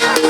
Yeah.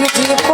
ঢুকিয়ে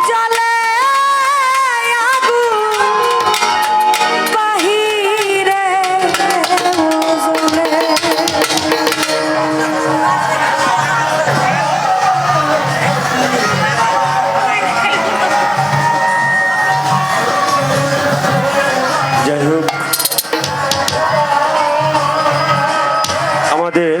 আমাদের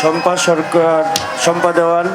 শম্পা সরকার শম্পা দেওয়ান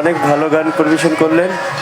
অনেক ভালো গান পরিবেশন করলেন।